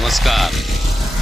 नमस्कार.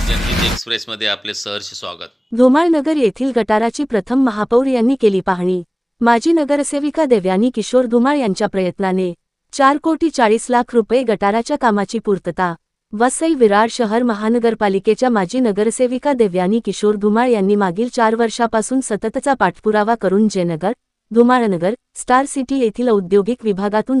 जनहित एक्सप्रेसमध्ये आपले सहर्ष स्वागत. धुमाळनगर येथील गटाराची प्रथम महापौर यांनी केली पाहणी. माजी नगरसेविका देव्यानी किशोर धुमाळ यांच्या प्रयत्नाने चार कोटी चाळीस लाख रुपये गटाराच्या कामाची पूर्तता वसई विरार शहर महानगरपालिकेच्या माजी नगरसेविका देव्यानी किशोर धुमाळ यांनी मागील चार वर्षापासून सततचा पाठपुरावा करून जयनगर धुमाळनगर स्टार सिटी येथील औद्योगिक विभागातून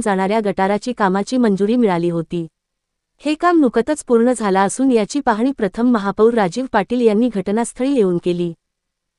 जाणाऱ्या गटाराची कामाची मंजुरी मिळाली होती. हे काम नुकतच पूर्ण झालं असून याची पाहणी प्रथम महापौर राजीव पाटील यांनी घटनास्थळी येऊन केली.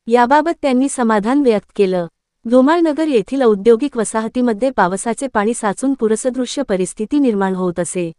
याबाबत त्यांनी समाधान व्यक्त केलं. धुमाळनगर येथील औद्योगिक वसाहतीमध्ये पावसाचे पाणी साचून पुरसदृश्य परिस्थिती निर्माण होत असे.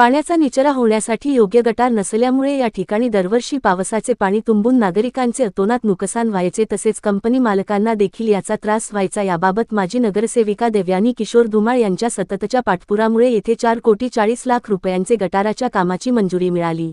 पाण्याचा निचरा होण्यासाठी योग्य गटार नसल्यामुळे या ठिकाणी दरवर्षी पावसाचे पाणी तुंबून नागरिकांचे अतोनात नुकसान व्हायचे तसेच कंपनी मालकांना देखील याचा त्रास व्हायचा याबाबत माजी नगरसेविका देव्यानी किशोर धुमाळ यांच्या सततच्या पाठपुरामुळे येथे चार कोटी चाळीस लाख रुपयांचे गटाराच्या कामाची मंजुरी मिळाली.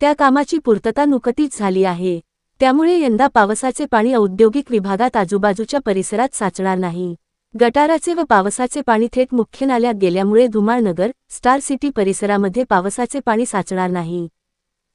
त्या कामाची पूर्तता नुकतीच झाली आहे. त्यामुळे यंदा पावसाचे पाणी औद्योगिक विभागात आजूबाजूच्या परिसरात साचणार नाही. गटाराचे व पावसाचे पाणी थेट मुख्य नाल्यात गेल्यामुळे धुमाळनगर स्टार सिटी परिसरामध्ये पावसाचे पाणी साचणार नाही.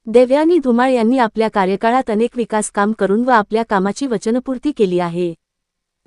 देव्यानी धुमाळ यांनी आपल्या कार्यकाळात अनेक विकास काम करून व आपल्या कामाची वचनपूर्ती केली आहे.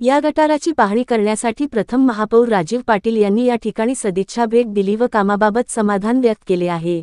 या गटाराची पाहणी करण्यासाठी प्रथम महापौर राजीव पाटील यांनी या ठिकाणी सदिच्छा भेट दिली व कामाबाबत समाधान व्यक्त केले आहे.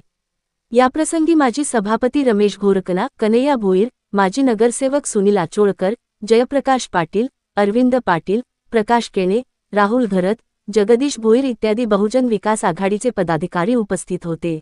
याप्रसंगी माजी सभापती रमेश घोरकना कन्हैया भोईर माजी नगरसेवक सुनील आचोळकर जयप्रकाश पाटील अरविंद पाटील प्रकाश केणे राहुल घरत जगदीश भोईर इत्यादी बहुजन विकास आघाडीचे पदाधिकारी उपस्थित होते.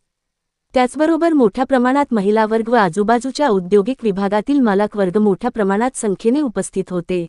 त्याचबरोबर मोठ्या प्रमाणात महिला वर्ग व आजूबाजूच्या औद्योगिक विभागातील मालक वर्ग मोठ्या प्रमाणात संख्येने उपस्थित होते.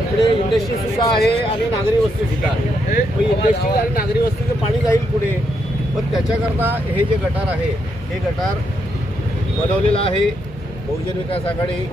इकडे इंडस्ट्री सुद्धा आहे आणि नागरी वस्ती सुद्धा. आहे मग इंडस्ट्री आणि नागरी वस्तीचं पाणी जाईल पुढे. पण त्याच्याकरता हे जे गटार आहे हे गटार बनवलेलं आहे. बहुजन विकास आघाडी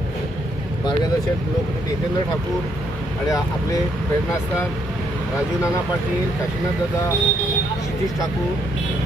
मार्गदर्शक लोक जितेंद्र ठाकूर आणि आपले प्रेरणास्थान राजीव नाना पाटील काशीनाथ दादा क्षितीश ठाकूर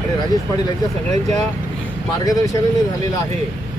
आणि राजेश पाटील यांच्या सगळ्यांच्या मार्गदर्शनाने झालेलं आहे.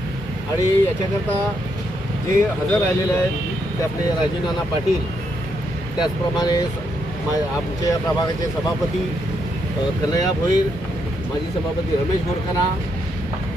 आणि याच्याकरता जे हजर राहिलेले आहेत ते आपले राजीव नाना पाटील. त्याचप्रमाणे स- मा आमच्या प्रभागाचे सभापती कन्हैया भोईर माजी सभापती रमेश बोरखाना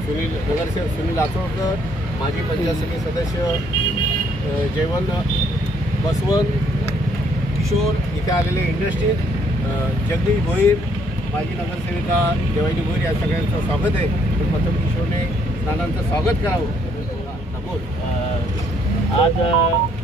सुनील नगरसेवक सुनील आचोळकर माजी पंचायत समिती सदस्य जयवंत बसवन किशोर इथे आलेले इंडस्ट्रीज जगदीश भोईर माजी नगरसेविका देवाजी भोईर या सगळ्यांचं स्वागत आहे. तर प्रथम किशोरने नानांचं स्वागत करावं. ठाकूर. आज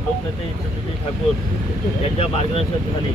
लोकनेते चंद्रजी ठाकूर यांच्या मार्गदर्शनाखाली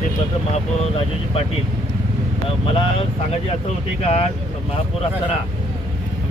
ते प्रथम महापौर राजूजी पाटील मला सांगायचे असं होते का महापौर असताना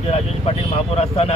म्हणजे आमचे राजूजी पाटील महापौर असताना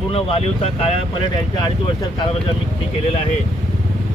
पूर्ण वालीवचा काळ्या यांच्या अडीच वर्षात कारभार आम्ही मी केलेला आहे.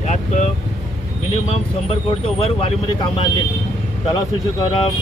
यात मिनिमम शंभर कोटीच्या वर वालीमध्ये कामं आणले तलाव सुशुकरम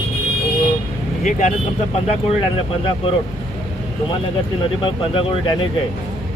हे डॅमेज तुमचं पंधरा करोड डॅमेज आहे पंधरा करोड. धुमानगरची नदी पण पंधरा करोड डॅमेज आहे.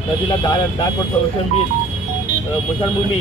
नदीला दहा दहा करोड संरक्षण बिल मुसलभूमी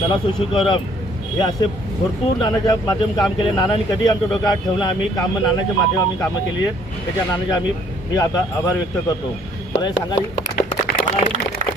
तलाव सुशुकरम हे असे भरपूर नानाच्या माध्यम काम केले. नानांनी कधी आमच्या डोक्यात ठेवलं आम्ही कामं नानाच्या माध्यम आम्ही कामं केली आहेत. त्याच्या नानाचे आम्ही मी आभार आभार व्यक्त करतो. मला हे सांगाय मला हे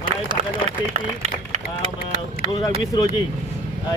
मला हे सांगायचं वाटते की दोन हजार वीस रोजी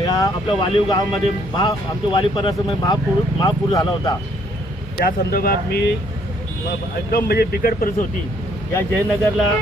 या आपल्या वालीव गावामध्ये महा आमच्या वाली परिसरामध्ये महापूर महापूर झाला होता. त्या संदर्भात मी एकदम म्हणजे बिकट परिस्थिती होती. या जयनगरला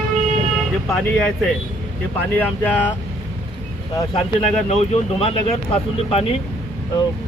जे पाणी यायचं आहे ते पाणी आमच्या शांतीनगर शांतीनगर धुमानगरपासून ते पाणी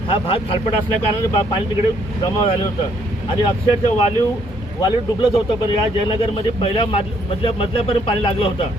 हा भाग खालपट असल्याकारणाने बा- पाणी तिकडे जमा झालं होतं. आणि अक्षरशः वालीव वालीव डुबलंच होतं पण या जयनगरमध्ये पहिल्या माद मधल्या मधल्यापर्यंत पाणी लागलं होतं.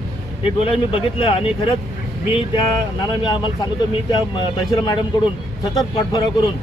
ते डोळ्यात मी बघितलं आणि खरंच मी त्या नाना मी आम्हाला सांगतो मी त्या म- तहसील मॅडमकडून सतत पाठपुरावा करून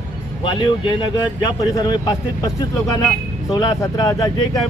वालीव जयनगर ज्या परिसरामध्ये पस्तीस पस्तीस लोकांना सोळा सतरा हजार जे काय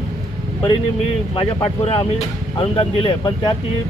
परीने मी माझ्या पाठपुरावा आम्ही अनुदान दिले पण त्यात ती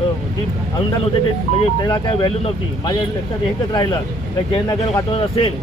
जी ती अनुदान होते ते म्हणजे त्याला काय व्हॅल्यू नव्हती. माझ्या लक्षात एकच राहिलं का जयनगर वातावरण असेल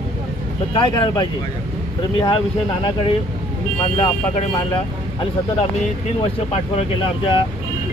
तर काय करायला पाहिजे? तर मी हा विषय नानाकडे मांडला आप्पाकडे मांडला आणि सतत आम्ही तीन वर्ष पाठपुरा केला. आमच्या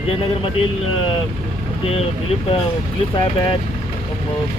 जयनगरमधील जे दिलीप दिलीप साहेब आहेत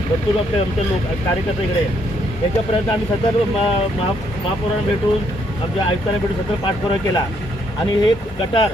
भरपूर आपले आमचे लोक कार्यकर्ते इकडे. आहेत. याच्यापर्यंत आम्ही सतत महा महापौरांना भेटून आमच्या आयुक्तांना भेटून सतत पाठपुरा केला. आणि हे गटार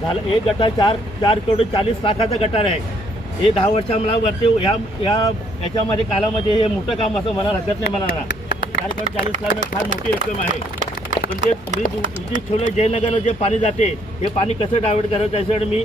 झालं. एक गटार चार चार करोड चाळीस लाखाचा गटार आहे. हे दहा वर्षा मला वाटते या या याच्यामध्ये कालामध्ये हे मोठं काम असं मला हरकत नाही म्हणाला. चार करोड चाळीस लाख फार मोठी रक्कम आहे. पण ते मी उद्दिष्ट ठेवलं जयनगरला जे पाणी जाते हे पाणी कसं डायवर्ट करायचं त्याच्यासाठी मी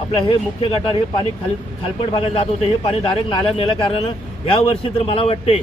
आपलं हे मुख्य गटार हे पाणी खाली खालपट भागात जात होते. हे पाणी डायरेक्ट नाल्यात नेल्या कारणानं यावर्षी तर मला वाटते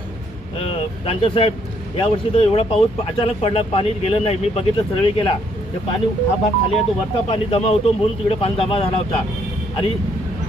जानकर साहेब यावर्षी तर एवढा पाऊस अचानक पडला पाणी गेलं नाही. मी बघितलं सर्वे केला. ते पाणी हा भाग खाली आहे तो वरचा पाणी जमा होतो म्हणून तिकडे पाणी जमा झाला होता. आणि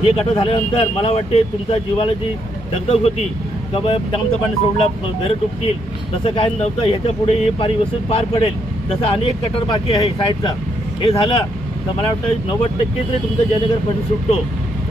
हे गट झाल्यानंतर मला वाटते तुमच्या जीवाला जी दगदग होती का बा पाणी सोडला घरं डुबतील तसं काय नव्हतं. ह्याच्या पुढे हे पाणी व्यवस्थित पार पडेल तसं अनेक कटर बाकी आहे साईडचा. हे झालं तर मला वाटतं नव्वद टक्के तरी तुमचं जयनगर पाणी सुटतो.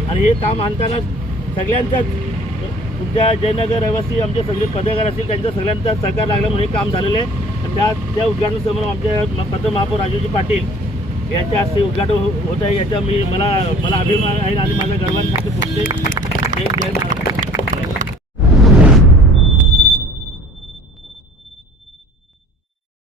आणि हे काम आणताना सगळ्यांचाच तुमच्या जयनगर रहिवासी आमचे सगळे पदाधिकारी असतील त्यांच्या सगळ्यांचा सहकार लागला म्हणून हे काम झालेलं आहे. त्या त्या त्या उद्घाटनासमोर आमच्या प्रथम महापौर राजूजी पाटील यांच्या हस्ते उद्घाटन हो- होत आहे. याचा मी मला मला अभिमान आहे आणि माझ्या गर्वाने जय तुमचे